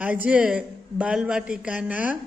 આજે બાલવાટિકાના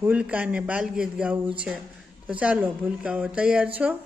ભૂલકાને બાલગીત ગાવું છે. તો ચાલો, ભૂલકાઓ તૈયાર છો?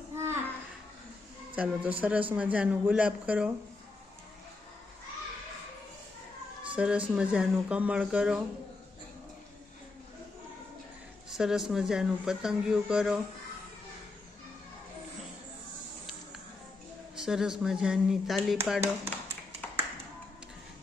ચાલો, તો સરસ મજાનું ગુલાબ કરો. સરસ મજાનું કમળ કરો. સરસ મજાનું પતંગિયું કરો. સરસ મજાની તાલી પાડો.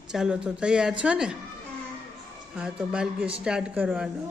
ચાલો, તો તૈયાર છો ને? હા તો બાલગીત સ્ટાર્ટ કરવાનો.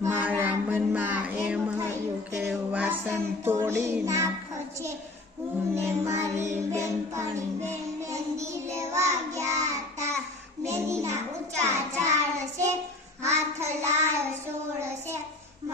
મારી મનમાં એમ હતું કે વાસણ તોડી નાખ નાખજે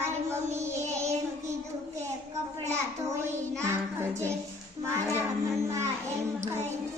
મારી મમ્મીએ એમ કીધું કે કપડાં ધોઈ નાખજે. મારા મનમાં એમ થયું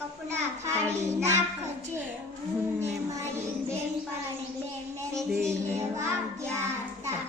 કપડાં ફાડી નાખજે. હું ને મારી બેનપણી બે મહેંદી લેવા ગયા તા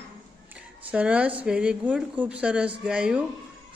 સરસ વેરી ગુડ ખૂબ સરસ ગાયું.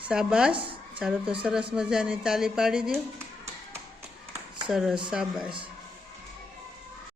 સાબાસ ચાલો તો સરસ મજાની તાલી પાડી દો. સરસ શાબાશ.